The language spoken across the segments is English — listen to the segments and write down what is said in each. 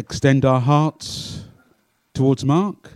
extend our hearts towards Mark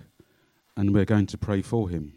and we're going to pray for him.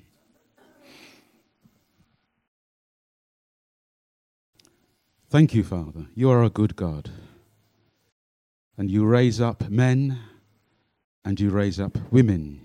Thank you, Father. You are a good God. And you raise up men and you raise up women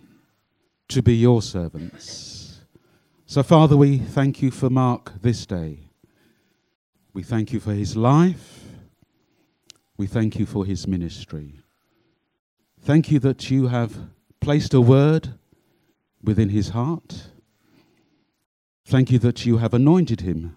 to be your servants. So, Father, we thank you for Mark this day. We thank you for his life. We thank you for his ministry. Thank you that you have placed a word within his heart. Thank you that you have anointed him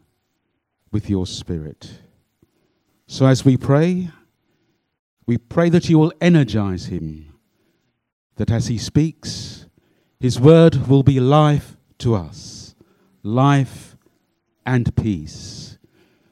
with your spirit. So as we pray, we pray that you will energize him, that as he speaks, his word will be life to us, life and peace,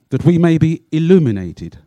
that we may be illuminated,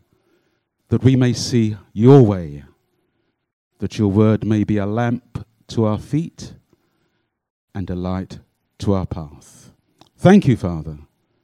that we may see your way, that your word may be a lamp to our feet and a light to our path. Thank you, Father,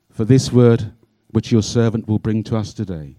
for this word which your servant will bring to us today.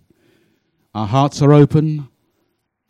Our hearts are open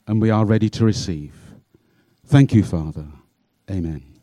and we are ready to receive. Thank you, Father. Amen.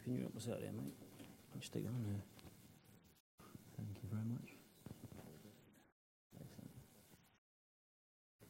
Dave, can you help us out there, mate? You stick on there. Thank you very much. Excellent.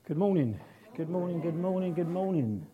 Good morning. Good morning, good morning, good morning.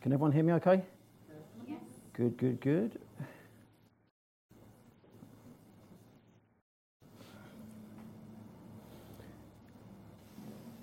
Can everyone hear me okay? Yes. Good, good, good.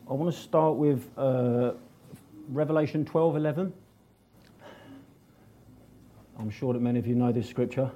I want to start with uh, Revelation 12 11. I'm sure that many of you know this scripture.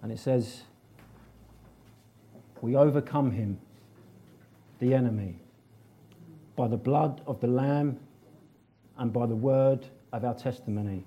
And it says, We overcome him the enemy by the blood of the Lamb and by the word of our testimony.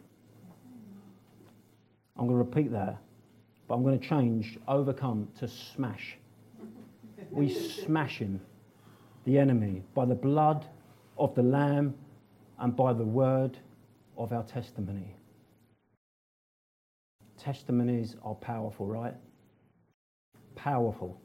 I'm going to repeat that, but I'm going to change overcome to smash. We smash him, the enemy, by the blood of the Lamb and by the word of our testimony. Testimonies are powerful, right? Powerful.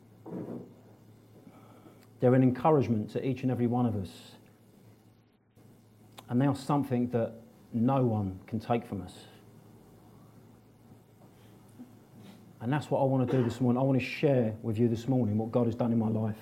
They're an encouragement to each and every one of us. And they are something that no one can take from us. And that's what I want to do this morning. I want to share with you this morning what God has done in my life.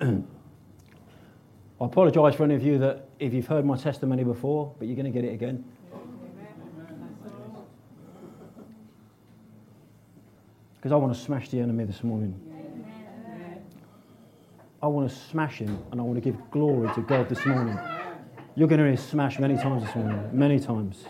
I apologise for any of you that if you've heard my testimony before, but you're going to get it again. Because I want to smash the enemy this morning. I want to smash him and I want to give glory to God this morning. You're going to hear smash many times this morning, many times.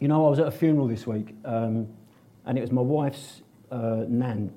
You know, I was at a funeral this week um, and it was my wife's uh, nan.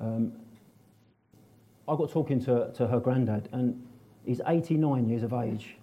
Um, I got talking to, to her granddad and he's 89 years of age.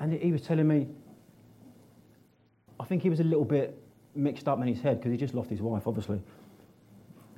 And he was telling me, I think he was a little bit mixed up in his head because he just lost his wife, obviously.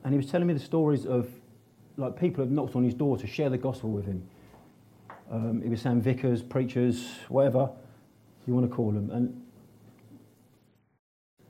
And he was telling me the stories of like people have knocked on his door to share the gospel with him. Um, he was saying vicars, preachers, whatever you want to call them. And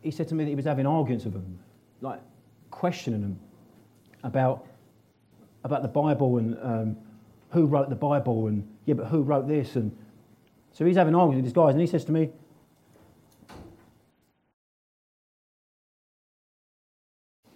he said to me that he was having arguments with them, like questioning them about, about the Bible and um, who wrote the Bible and, yeah, but who wrote this? And so he's having arguments with these guys, and he says to me,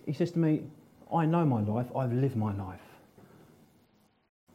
he says to me, I know my life, I've lived my life.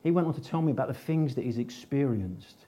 He went on to tell me about the things that he's experienced.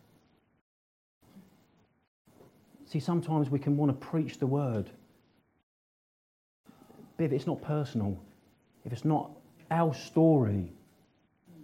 See, sometimes we can want to preach the word, but if it's not personal, if it's not our story,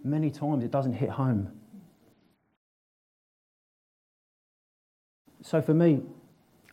many times it doesn't hit home. So for me,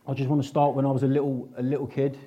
I just want to start when I was a little, a little kid.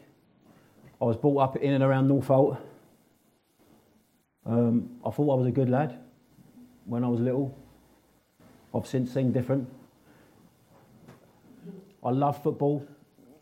I was brought up in and around Northolt. Um, I thought I was a good lad when I was little. I've since seen different. I love football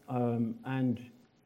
um, and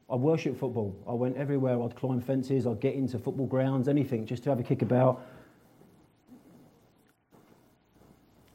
I worship football. I went everywhere. I'd climb fences, I'd get into football grounds, anything, just to have a kick about.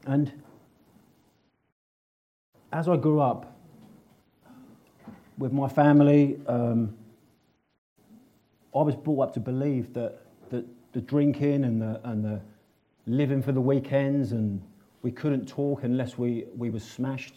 And as I grew up with my family, um, I was brought up to believe that, that the drinking and the, and the living for the weekends and we couldn't talk unless we, we were smashed.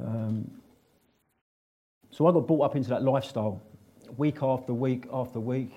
Um, so I got brought up into that lifestyle week after week after week.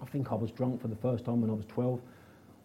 I think I was drunk for the first time when I was 12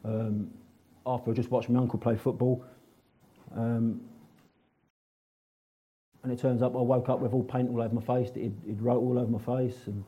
um, after I just watched my uncle play football. Um, and it turns up I woke up with all paint all over my face. It, it wrote all over my face. And,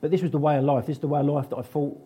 but this was the way of life. This is the way of life that I thought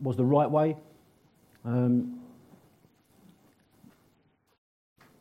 was the right way. Um,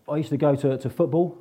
I used to go to, to football.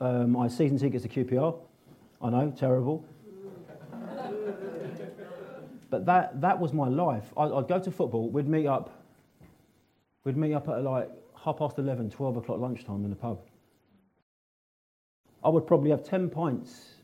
Um, I had season tickets to QPR. I know, terrible. but that, that was my life. I, would go to football, we'd meet up, we'd meet up at like half past 11, 12 o'clock lunchtime in the pub. I would probably have 10 pints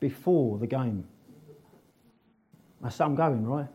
before the game. That's how I'm going, right?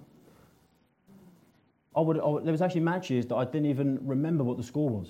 I would, I would, there was actually matches that I didn't even remember what the score was.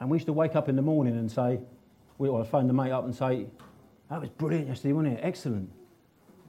And we used to wake up in the morning and say, we, I'd phone the mate up and say, that was brilliant yesterday, wasn't it? Excellent.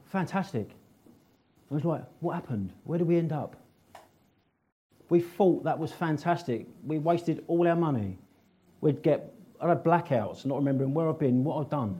Fantastic. I was like, what happened? Where did we end up? We thought that was fantastic. We wasted all our money. We'd get, I had blackouts, not remembering where I've been, what I've done.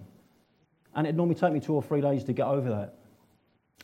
And it'd normally take me two or three days to get over that.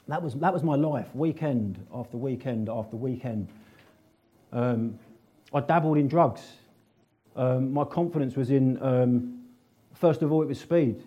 That was, that was my life, weekend after weekend after weekend. Um, I dabbled in drugs. Um, my confidence was in, um, first of all, it was speed.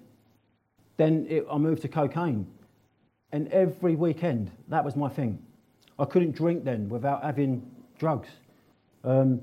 Then it, I moved to cocaine. And every weekend, that was my thing. I couldn't drink then without having drugs. Um,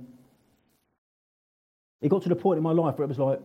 it got to the point in my life where it was like,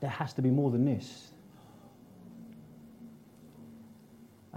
there has to be more than this.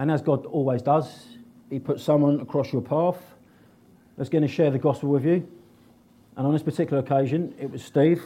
And as God always does, He puts someone across your path that's going to share the gospel with you. And on this particular occasion, it was Steve.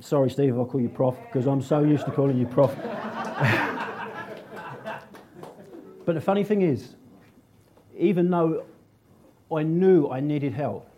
Sorry, Steve, I'll call you Prof because I'm so used to calling you Prof. but the funny thing is, even though I knew I needed help,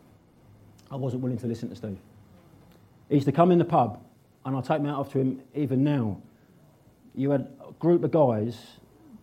I wasn't willing to listen to Steve. He used to come in the pub, and I'll take my out to him even now. You had a group of guys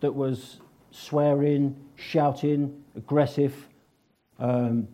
that was swearing, shouting, aggressive, um,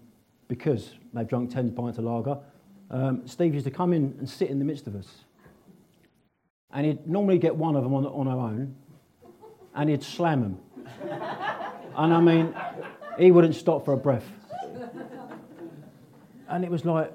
because they've drunk 10 pints of lager. Um, Steve used to come in and sit in the midst of us. And he'd normally get one of them on, on our own, and he'd slam them. and I mean, he wouldn't stop for a breath. And it was like,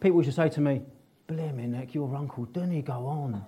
people used to say to me, Blimey, Nick, your uncle, don't he go on?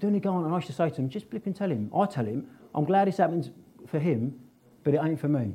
Don't he go on? And I used to say to him, just flip and tell him. I tell him, I'm glad this happens for him, but it ain't for me.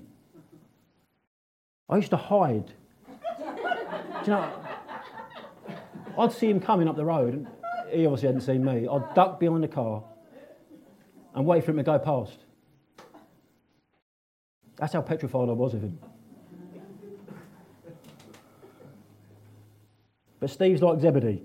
I used to hide. Do you know, I'd see him coming up the road, and he obviously hadn't seen me. I'd duck behind the car and wait for him to go past. That's how petrified I was of him. But Steve's like Zebedee.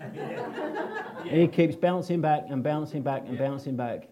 he keeps bouncing back and bouncing back and bouncing back.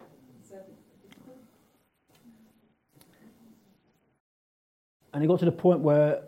And it got to the point where,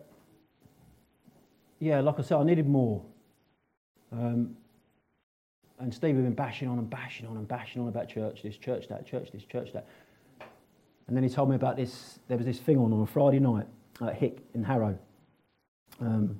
yeah, like I said, I needed more. Um, and Steve had been bashing on and bashing on and bashing on about church this, church that, church this, church that. And then he told me about this. There was this thing on on a Friday night at Hick in Harrow. Um,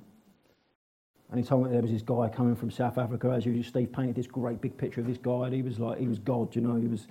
and he told me there was this guy coming from South Africa. As usual, Steve painted this great big picture of this guy. And he was like, he was God, you know. He was,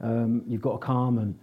um, you've got to come. And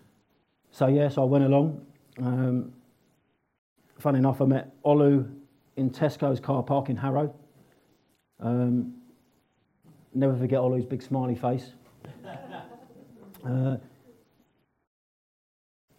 so, yes, yeah, so I went along. Um, funny enough, I met Olu in Tesco's car park in Harrow. Um, never forget Olu's big smiley face. Uh,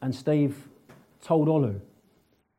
and Steve told Olu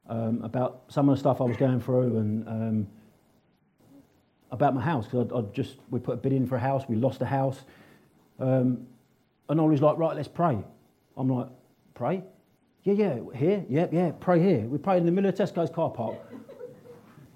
um, about some of the stuff I was going through and um, about my house because I, just we put a bid in for a house, we lost a house, um, and Ollie's like, right, let's pray. I'm like, pray? Yeah, yeah, here, yeah, yeah, pray here. We prayed in the middle of Tesco's car park.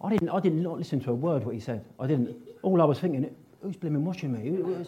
I didn't, I did not listen to a word what he said. I didn't. All I was thinking, who's blimmin' watching me? Who, who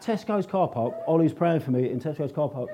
Tesco's car park. Ollie's praying for me in Tesco's car park.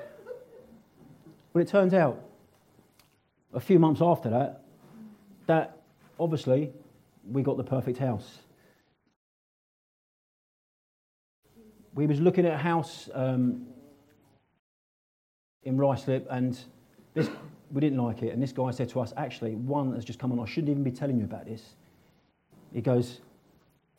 Well, it turns out, a few months after that, that obviously we got the perfect house. We was looking at a house um, in Ruislip, and this we didn't like it. And this guy said to us, actually, one has just come on. I shouldn't even be telling you about this. He goes,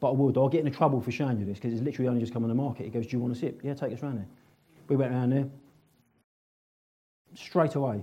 but I would. I'll get into trouble for showing you this because it's literally only just come on the market. He goes, do you want to sip? Yeah, take us round there. We went round there. Straight away,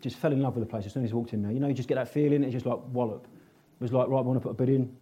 just fell in love with the place as soon as walked in there. You know, you just get that feeling. It's just like wallop. It was like, right, we want to put a bid in.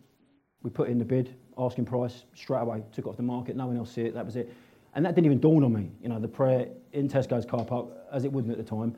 We put in the bid, asking price, straight away, took it off the market. No one else see it. That was it. And that didn't even dawn on me. You know, the prayer in Tesco's car park, as it wouldn't at the time.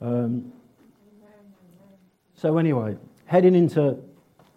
Um, so anyway, heading into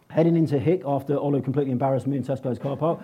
heading into Hick after Olive completely embarrassed me in Tesco's car park.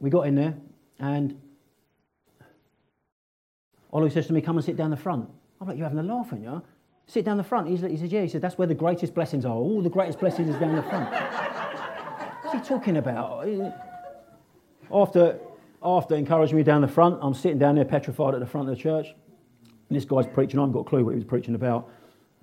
we got in there, and Olive says to me, "Come and sit down the front." I'm like, "You're having a laugh, aren't you?" Sit down the front. He's, he said, "Yeah." He said, "That's where the greatest blessings are. All the greatest blessings is down the front." What's he talking about? After after encouraging me down the front, I'm sitting down there petrified at the front of the church. And this guy's preaching. I haven't got a clue what he was preaching about.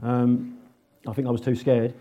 Um, I think I was too scared.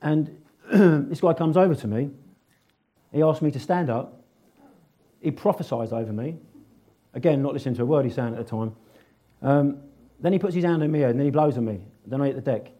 And this guy comes over to me. He asked me to stand up. He prophesied over me. Again, not listening to a word he's saying at the time. Um, then he puts his hand on me, and then he blows on me. Then I hit the deck.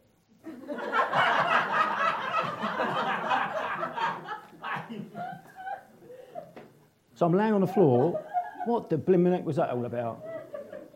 So I'm laying on the floor. What the blimmin' heck was that all about?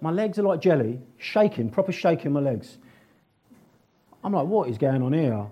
My legs are like jelly, shaking, proper shaking my legs. I'm like, what is going on here?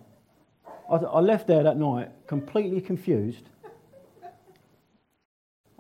I, I left there that night completely confused.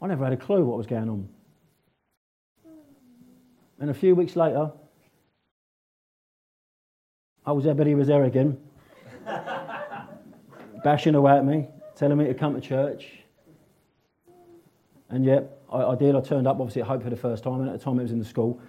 I never had a clue what was going on. And a few weeks later, I was there, but he was there again, bashing away at me, telling me to come to church. And yet, I, I, did. I turned up, obviously, at Hope for the first time, and at the time it was in the school.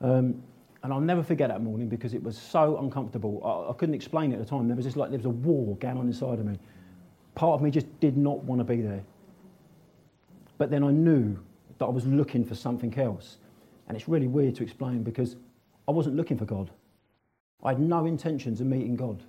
Um, and I'll never forget that morning because it was so uncomfortable. I, I, couldn't explain it at the time. There was just like there was a war going on inside of me. Part of me just did not want to be there. But then I knew that I was looking for something else. And it's really weird to explain because I wasn't looking for God. I had no intentions of meeting God.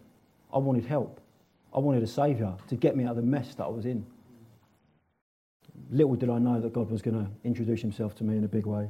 I wanted help. I wanted a saviour to get me out of the mess that I was in little did I know that God was going to introduce himself to me in a big way.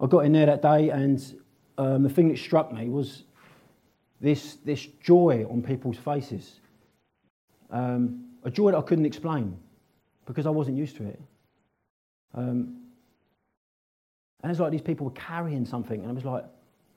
I got in there that day, and um, the thing that struck me was this, this joy on people's faces. Um, a joy that I couldn't explain because I wasn't used to it. Um, and it's like these people were carrying something, and I was like,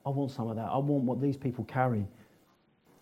I want some of that. I want what these people carry.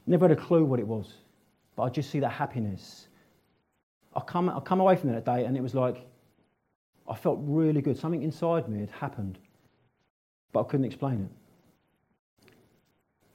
Never had a clue what it was, but I just see that happiness I come, I come away from that day and it was like, I felt really good. Something inside me had happened, but I couldn't explain it.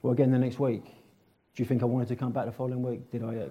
Well, again, the next week, do you think I wanted to come back the following week? Did I?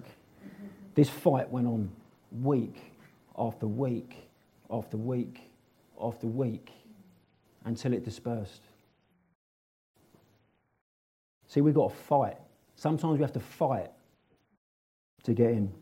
This fight went on week after week after week after week until it dispersed. See, we've got to fight. Sometimes we have to fight to get in.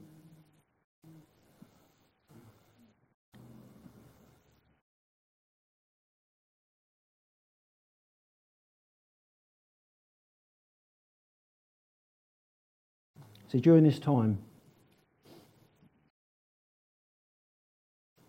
See, during this time,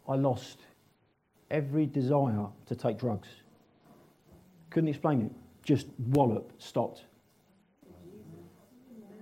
I lost every desire to take drugs. Couldn't explain it. Just wallop, stopped.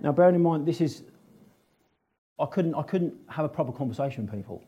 Now, bearing in mind, this is, I couldn't, I couldn't have a proper conversation with people.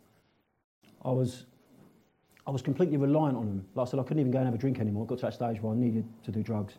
I was, I was completely reliant on them. Like I said, I couldn't even go and have a drink anymore. I got to that stage where I needed to do drugs,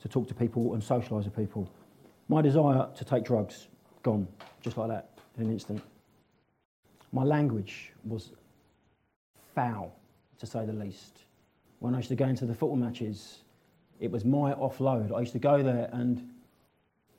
to talk to people and socialise with people. My desire to take drugs gone, just like that, in an instant. My language was foul, to say the least. when I used to go into the football matches, it was my offload. I used to go there and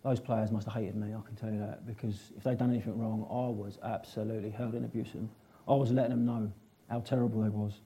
those players must have hated me, I can tell you that, because if they'd done anything wrong, I was absolutely held in abuse. I was letting them know how terrible they was.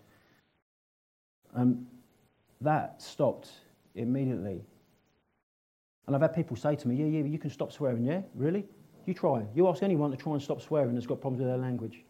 Um, that stopped immediately. And I've had people say to me, yeah, yeah, you can stop swearing, yeah? Really? You try. You ask anyone to try and stop swearing that's got problems with their language.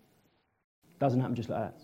Doesn't happen just like that.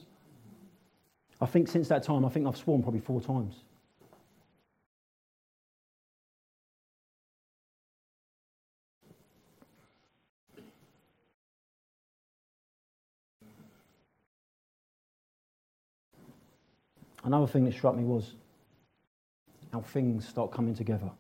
I think since that time, I think I've sworn probably four times. Another thing that struck me was how things start coming together.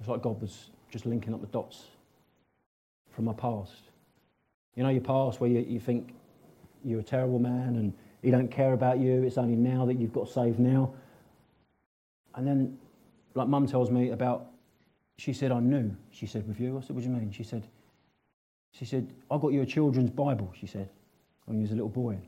It's like God was just linking up the dots from my past. You know, your past where you, you think you're a terrible man and he don't care about you. It's only now that you've got saved now. And then, like mum tells me about, she said, I knew. She said, with you? I said, what do you mean? She said, she said, I got you a children's Bible, she said, when you was a little boy.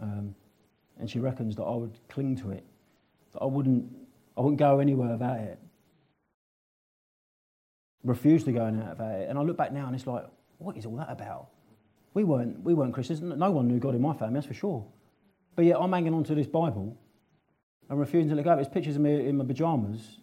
Um, and she reckons that I would cling to it, that I wouldn't, I wouldn't go anywhere without it. Refuse to go anywhere without it. And I look back now and it's like, what is all that about? We weren't, we weren't Christians. No one knew God in my family, that's for sure. But yet I'm hanging on to this Bible and refusing to let go. There's pictures of me in my pajamas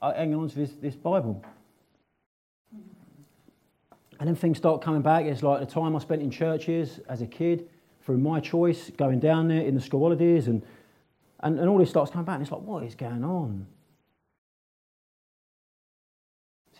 uh, hanging on to this, this Bible. And then things start coming back. It's like the time I spent in churches as a kid through my choice, going down there in the school holidays, and, and, and all this starts coming back. And it's like, what is going on?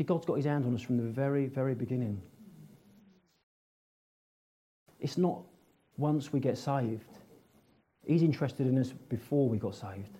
See, God's got his hand on us from the very, very beginning. It's not once we get saved, he's interested in us before we got saved.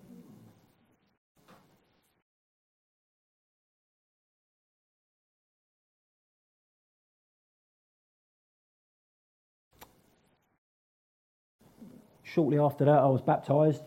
Shortly after that, I was baptised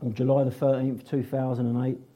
on July the 13th, 2008.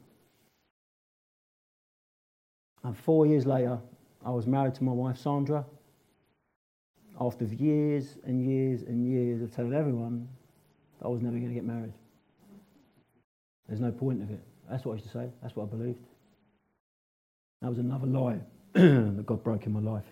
And four years later, I was married to my wife Sandra. After years and years and years of telling everyone that I was never going to get married. There's no point of it. That's what I used to say. That's what I believed. That was another lie that God broke in my life.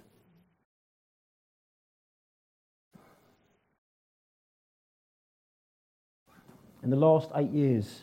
in the last eight years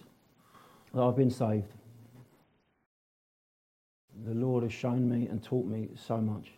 that I've been saved, the Lord has shown me and taught me so much.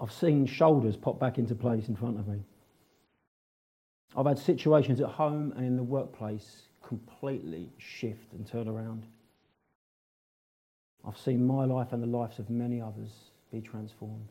I've seen shoulders pop back into place in front of me. I've had situations at home and in the workplace completely shift and turn around. I've seen my life and the lives of many others be transformed.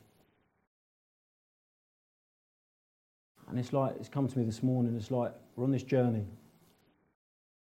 And it's like, it's come to me this morning, it's like we're on this journey.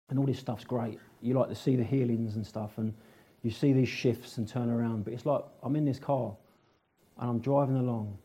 And all this stuff's great. You like to see the healings and stuff, and you see these shifts and turn around. But it's like I'm in this car and I'm driving along,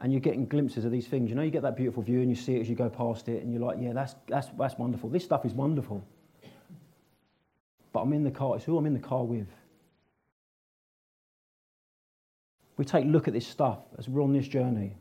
and you're getting glimpses of these things. You know, you get that beautiful view and you see it as you go past it, and you're like, yeah, that's, that's, that's wonderful. This stuff is wonderful. But I'm in the car, it's who I'm in the car with. We take a look at this stuff as we're on this journey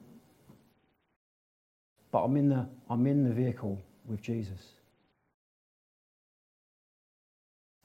but I'm in the, I'm in the vehicle with Jesus.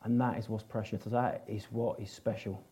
And that is what's precious. That is what is special.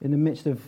In the midst of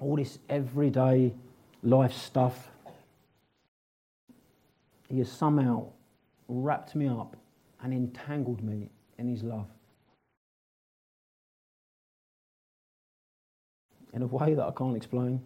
all this everyday life stuff, he has somehow wrapped me up and entangled me in his love. in a way that I can't explain.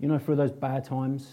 You know, through those bad times,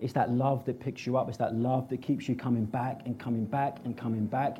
it's that love that picks you up. It's that love that keeps you coming back and coming back and coming back.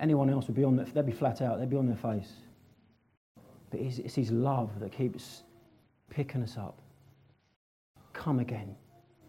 Anyone else would be on, the, they'd be flat out. They'd be on their face. But it's, it's his love that keeps picking us up. Come again,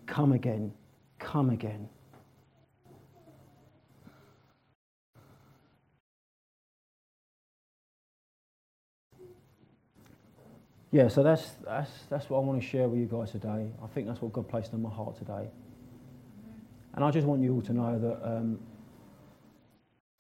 come again, come again. Yeah, so that's, that's, that's what I want to share with you guys today. I think that's what God placed in my heart today. And I just want you all to know that um,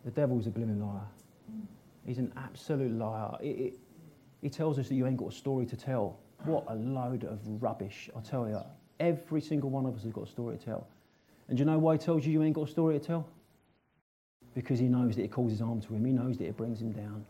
the is a blooming liar. He's an absolute liar. It, he tells us that you ain't got a story to tell. What a load of rubbish, I tell you. Every single one of us has got a story to tell. And do you know why he tells you you ain't got a story to tell? Because he knows that it causes harm to him, he knows that it brings him down.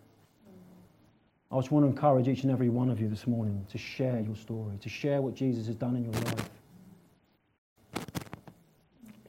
I just want to encourage each and every one of you this morning to share your story, to share what Jesus has done in your life.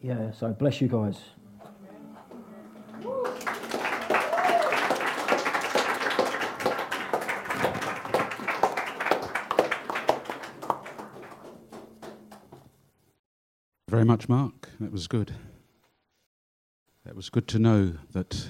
Yeah, so bless you guys. Very much, Mark. That was good. That was good to know that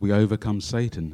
we overcome Satan